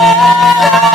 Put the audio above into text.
Música